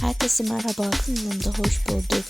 Herkese merhaba kanalımda hoş bulduk.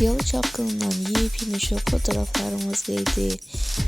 Yalı Çapkını'ndan yepyeni şok fotoğraflarımız geldi.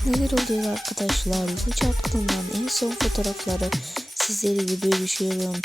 Neler oluyor arkadaşlar? Yalı Çapkını'ndan en son fotoğrafları sizlerle bölüşüyorum.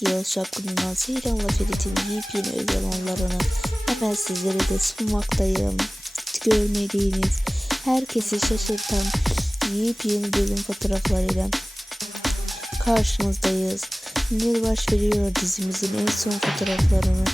Yalı Çapkını'ndan Seyran'la Ferit'in yepyeni özel anlarını hemen sizlere de sunmaktayım. Hiç görmediğiniz, herkesi şaşırtan yepyeni bölüm fotoğraflarıyla karşınızdayız. Neler baş veriyor dizimizin en son fotoğraflarını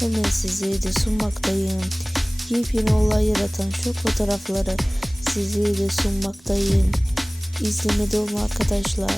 hemen sizlere de sunmaktayım. Yepyeni olay yaratan şok fotoğrafları sizlere de sunmaktayım. İzlemede olun arkadaşlar.